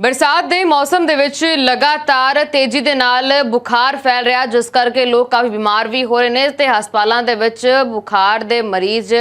ਬਰਸਾਤ ਦੇ ਮੌਸਮ ਦੇ ਵਿੱਚ ਲਗਾਤਾਰ ਤੇਜ਼ੀ ਦੇ ਨਾਲ ਬੁਖਾਰ ਫੈਲ ਰਿਹਾ, ਜਿਸ ਕਰਕੇ ਲੋਕ ਕਾਫੀ ਬਿਮਾਰ ਵੀ ਹੋ ਰਹੇ ਨੇ ਤੇ ਹਸਪਤਾਲਾਂ ਦੇ ਵਿੱਚ ਬੁਖਾਰ ਦੇ ਮਰੀਜ਼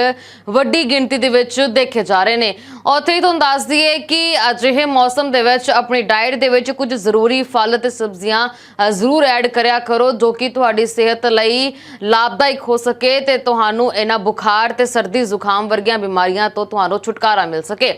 ਵੱਡੀ ਗਿਣਤੀ ਦੇ ਵਿੱਚ ਦੇਖੇ ਜਾ ਰਹੇ ਨੇ। ਉੱਥੇ ਹੀ ਤੁਹਾਨੂੰ ਦੱਸ ਦਈਏ ਕਿ ਅਜਿਹੇ ਮੌਸਮ ਦੇ ਵਿੱਚ, ਆਪਣੀ ਡਾਈਟ ਦੇ ਵਿੱਚ ਕੁਝ ਜ਼ਰੂਰੀ ਫਲ ਤੇ ਸਬਜ਼ੀਆਂ ਜ਼ਰੂਰ ਐਡ ਕਰਿਆ ਕਰੋ, ਜੋ ਕਿ ਤੁਹਾਡੀ ਸਿਹਤ ਲਈ ਲਾਭਦਾਇਕ ਹੋ ਸਕੇ ਤੇ ਤੁਹਾਨੂੰ ਇਹਨਾਂ ਬੁਖਾਰ ਤੇ ਸਰਦੀ ਜ਼ੁਕਾਮ ਵਰਗੀਆਂ ਬਿਮਾਰੀਆਂ ਤੋਂ ਤੁਹਾਨੂੰ ਛੁਟਕਾਰਾ ਮਿਲ ਸਕੇ।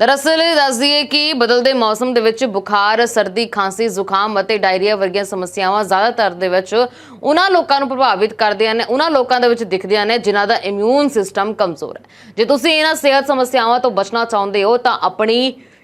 ਦਰਅਸਲ ਦੱਸ ਦਈਏ ਕਿ ਬਦਲਦੇ ਮੌਸਮ ਦੇ ਵਿੱਚ ਬੁਖਾਰ, ਸਰਦੀ, ਖਾਂਸੀ, ਜ਼ੁਕਾਮ ਅਤੇ ਡਾਇਰੀਆ ਵਰਗੀਆਂ ਸਮੱਸਿਆਵਾਂ ਜ਼ਿਆਦਾਤਰ ਦੇ ਵਿੱਚ ਉਹਨਾਂ ਲੋਕਾਂ ਨੂੰ ਪ੍ਰਭਾਵਿਤ ਕਰਦੀਆਂ ਨੇ, ਉਹਨਾਂ ਲੋਕਾਂ ਦੇ ਵਿੱਚ ਦਿਖਦੀਆਂ ਨੇ, ਜਿਨ੍ਹਾਂ ਦਾ ਇਮਿਊਨ ਸਿਸਟਮ ਕਮਜ਼ੋਰ ਹੈ। ਜੇ ਤੁਸੀਂ ਇਹਨਾਂ ਸਿਹਤ ਸਮੱਸਿਆਵਾਂ ਤੋਂ ਬਚਣਾ ਚਾਹੁੰਦੇ ਹੋ ਤਾਂ ਆਪਣੀ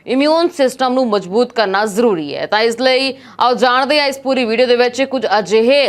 ਇਮਿਊਨ ਸਿਸਟਮ ਨੂੰ ਮਜ਼ਬੂਤ ਕਰਨਾ ਜ਼ਰੂਰੀ ਹੈ। ਤਾਂ ਇਸ ਲਈ ਆਓ ਜਾਣਦੇ ਹਾਂ ਇਸ ਪੂਰੀ ਵੀਡੀਓ ਦੇ ਵਿੱਚ ਕੁਝ ਅਜਿਹੇ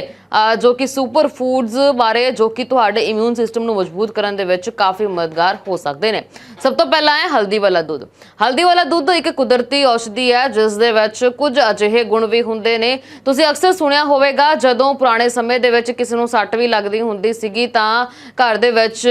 ਜੋ ਕਿ ਸੁਪਰ ਫੂਡਸ ਬਾਰੇ, ਜੋ ਕਿ ਤੁਹਾਡੇ ਇਮਿਊਨ ਸਿਸਟਮ ਨੂੰ ਮਜ਼ਬੂਤ ਕਰਨ ਦੇ ਵਿੱਚ ਕਾਫੀ ਮਦਦਗਾਰ ਹੋ ਸਕਦੇ ਨੇ। ਸਭ ਤੋਂ ਪਹਿਲਾਂ ਹੈ ਹਲਦੀ ਵਾਲਾ ਦੁੱਧ। ਹਲਦੀ ਵਾਲਾ ਦੁੱਧ ਇੱਕ ਕੁਦਰਤੀ ਔਸ਼ਧੀ ਹੈ, ਜਿਸ ਦੇ ਵਿੱਚ ਕੁਝ ਅਜਿਹੇ ਗੁਣ ਵੀ ਹੁੰਦੇ ਨੇ। ਤੁਸੀਂ ਅਕਸਰ ਸੁਣਿਆ ਹੋਵੇਗਾ, ਜਦੋਂ ਪੁਰਾਣੇ ਸਮੇਂ ਦੇ ਵਿੱਚ ਕਿਸੇ ਨੂੰ ਸੱਟ ਵੀ ਲੱਗਦੀ ਹੁੰਦੀ ਸੀਗੀ, ਤਾਂ ਘਰ ਦੇ ਵਿੱਚ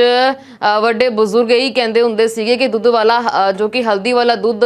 ਵੱਡੇ ਬਜ਼ੁਰਗ ਇਹੀ ਕਹਿੰਦੇ ਹੁੰਦੇ ਸੀਗੇ ਕਿ ਦੁੱਧ ਵਾਲਾ ਜੋ ਕਿ ਹਲਦੀ ਵਾਲਾ ਦੁੱਧ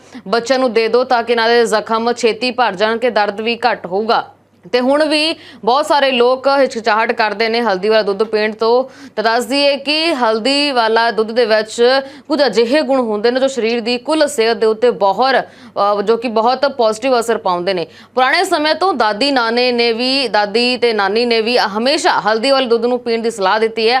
ਬੱਚਿਆਂ ਨੂੰ ਦੇ ਦਿਓ ਤਾਂ ਕਿ ਇਹਨਾਂ ਦੇ ਜ਼ਖਮ ਛੇਤੀ ਭਰ ਜਾਣ, ਕਿ ਦਰਦ ਵੀ ਘੱਟ ਹੋਊਗਾ। ਤੇ ਹੁਣ ਵੀ ਬਹੁਤ ਸਾਰੇ ਲੋਕ ਹਿਚਕਿਚਾਹਟ ਕਰਦੇ ਨੇ ਹਲਦੀ ਵਾਲਾ ਦੁੱਧ ਪੀਣ ਤੋਂ। ਤਾਂ ਦੱਸ ਦਈਏ ਕਿ ਹਲਦੀ ਵਾਲਾ ਦੁੱਧ ਦੇ ਵਿੱਚ ਕੁਝ ਅਜਿਹੇ ਗੁਣ ਹੁੰਦੇ ਨੇ ਜੋ ਸਰੀਰ ਦੀ ਕੁੱਲ ਸਿਹਤ ਦੇ ਉੱਤੇ ਬਹੁਤ ਜੋ ਕਿ ਬਹੁਤ ਪੋਜ਼ਿਟਿਵ ਅਸਰ ਪਾਉਂਦੇ ਨੇ। ਪੁਰਾਣੇ ਸਮੇਂ ਤੋਂ ਦਾਦੀ ਨਾਨੇ ਨੇ ਵੀ, ਦਾਦੀ ਤੇ ਨਾਨੀ ਨੇ ਵੀ ਹਮੇਸ਼ਾ ਹਲਦੀ ਵਾਲੇ ਦੁੱਧ ਨੂੰ ਪੀਣ ਦੀ ਸਲਾਹ ਦਿੱਤੀ ਹੈ।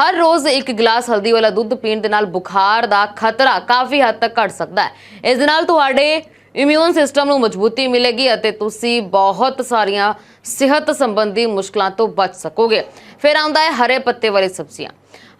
ਹਰ ਰੋਜ਼ ਇੱਕ ਗਲਾਸ ਹਲਦੀ ਵਾਲਾ ਦੁੱਧ ਪੀਣ ਦੇ ਨਾਲ ਬੁਖਾਰ ਦਾ ਖਤਰਾ ਕਾਫੀ ਹੱਦ ਤੱਕ ਘਟ ਸਕਦਾ ਹੈ। ਇਸ ਦੇ ਨਾਲ ਤੁਹਾਡੇ ਇਮਿਊਨ ਸਿਸਟਮ ਨੂੰ ਮਜ਼ਬੂਤੀ ਮਿਲੇਗੀ ਅਤੇ ਤੁਸੀਂ ਬਹੁਤ ਸਾਰੀਆਂ ਸਿਹਤ ਸੰਬੰਧੀ ਮੁਸ਼ਕਲਾਂ ਤੋਂ ਬਚ ਸਕੋਗੇ। ਫਿਰ ਆਉਂਦਾ ਹੈ ਹਰੇ ਪੱਤੇ ਵਾਲੀ ਸਬਜ਼ੀਆਂ।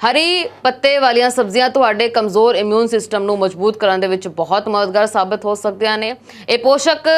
ਹਰੀ ਪੱਤੇ ਵਾਲੀਆਂ ਸਬਜ਼ੀਆਂ ਤੁਹਾਡੇ ਕਮਜ਼ੋਰ ਇਮਿਊਨ ਸਿਸਟਮ ਨੂੰ ਮਜ਼ਬੂਤ ਕਰਨ ਦੇ ਵਿੱਚ ਬਹੁਤ ਮਦਦਗਾਰ ਸਾਬਤ ਹੋ ਸਕਦੀਆਂ ਨੇ। ਇਹ ਪੋਸ਼ਕ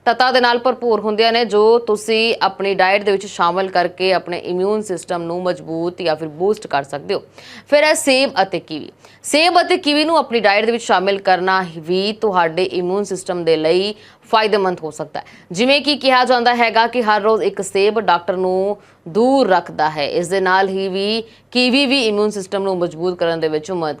ਤੱਤਾਂ ਦੇ ਨਾਲ ਭਰਪੂਰ ਹੁੰਦੀਆਂ ਨੇ ਜੋ ਤੁਸੀਂ ਆਪਣੀ ਡਾਈਟ ਦੇ ਵਿੱਚ ਸ਼ਾਮਲ ਕਰਕੇ ਆਪਣੇ ਇਮਿਊਨ ਸਿਸਟਮ ਨੂੰ ਮਜ਼ਬੂਤ ਜਾਂ ਫਿਰ ਬੂਸਟ ਕਰ ਸਕਦੇ ਹੋ। ਫਿਰ ਹੈ ਸੇਬ ਅਤੇ ਕੀਵੀ। ਸੇਬ ਅਤੇ ਕੀਵੀ ਨੂੰ ਆਪਣੀ ਡਾਈਟ ਦੇ ਵਿੱਚ ਸ਼ਾਮਿਲ ਕਰਨਾ ਵੀ ਤੁਹਾਡੇ ਇਮਿਊਨ ਸਿਸਟਮ ਦੇ ਲਈ ਫਾਇਦੇਮੰਦ ਹੋ ਸਕਦਾ ਹੈ। ਜਿਵੇਂ ਕਿ ਕਿਹਾ ਜਾਂਦਾ ਹੈਗਾ ਕਿ ਹਰ ਰੋਜ਼ ਇੱਕ ਸੇਬ ਡਾਕਟਰ ਨੂੰ ਦੂਰ ਰੱਖਦਾ ਹੈ। ਇਸ ਦੇ ਨਾਲ ਹੀ ਵੀ ਕੀਵੀ ਵੀ ਇਮਿਊਨ ਸਿਸਟਮ ਨੂੰ ਮਜ਼ਬੂਤ ਕਰਨ ਦੇ ਵਿੱਚ ਮਦਦ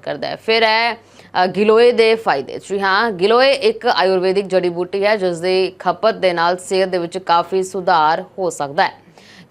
ਕਰਦਾ ਹੈ। ਫਿਰ ਹੈ ਗਿਲੋਏ ਦੇ ਫਾਇਦੇ। ਜੀ ਹਾਂ, ਗਿਲੋਏ ਇੱਕ ਆਯੁਰਵੈਦਿਕ ਜੜੀ ਬੂਟੀ ਹੈ ਜਿਸ ਦੀ ਖਪਤ ਦੇ ਨਾਲ ਸਿਹਤ ਦੇ ਵਿੱਚ ਕਾਫੀ ਸੁਧਾਰ ਹੋ ਸਕਦਾ ਹੈ।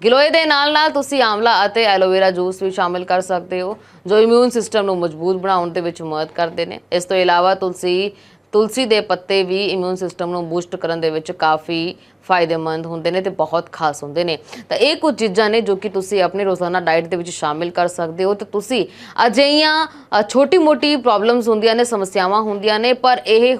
ਗਿਲੋਏ ਦੇ ਨਾਲ ਨਾਲ ਤੁਸੀਂ ਆਮਲਾ ਅਤੇ ਐਲੋਵੇਰਾ ਜੂਸ ਵੀ ਸ਼ਾਮਿਲ ਕਰ ਸਕਦੇ ਹੋ, ਜੋ ਇਮਿਊਨ ਸਿਸਟਮ ਨੂੰ ਮਜ਼ਬੂਤ ਬਣਾਉਣ ਦੇ ਵਿੱਚ ਮਦਦ ਕਰਦੇ ਨੇ। ਇਸ ਤੋਂ ਇਲਾਵਾ ਤੁਲਸੀ ਤੁਲਸੀ ਦੇ ਪੱਤੇ ਵੀ ਇਮਿਊਨ ਸਿਸਟਮ ਨੂੰ ਬੂਸਟ ਕਰਨ ਦੇ ਵਿੱਚ ਕਾਫੀ ਫਾਇਦੇਮੰਦ ਹੁੰਦੇ ਨੇ ਤੇ ਬਹੁਤ ਖਾਸ ਹੁੰਦੇ ਨੇ। ਤਾਂ ਇਹ ਕੁਝ ਚੀਜ਼ਾਂ ਨੇ ਜੋ ਕਿ ਤੁਸੀਂ ਆਪਣੇ ਰੋਜ਼ਾਨਾ ਡਾਈਟ ਦੇ ਵਿੱਚ ਸ਼ਾਮਿਲ ਕਰ ਸਕਦੇ ਹੋ ਤੇ ਤੁਸੀਂ ਅਜਿਹੀਆਂ ਛੋਟੀ-ਮੋਟੀ ਪ੍ਰੋਬਲਮਸ ਹੁੰਦੀਆਂ ਨੇ, ਸਮੱਸਿਆਵਾਂ ਹੁੰਦੀਆਂ ਨੇ, ਪਰ ਇਹ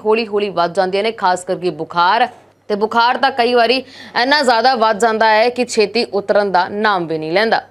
ਹੌਲੀ-ਹੌਲੀ ਵੱਧ ਜਾਂਦੀਆਂ ਨੇ, ਖਾਸ ਕਰਕੇ ਬੁਖਾਰ। ਤੇ ਬੁਖਾਰ ਤਾਂ ਕਈ ਵਾਰੀ ਇੰਨਾ ਜ਼ਿਆਦਾ ਵੱਧ ਜਾਂਦਾ ਹੈ ਕਿ ਛੇਤੀ ਉਤਰਨ ਦਾ ਨਾਮ ਵੀ ਨਹੀਂ ਲੈਂਦਾ।